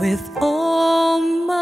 with all my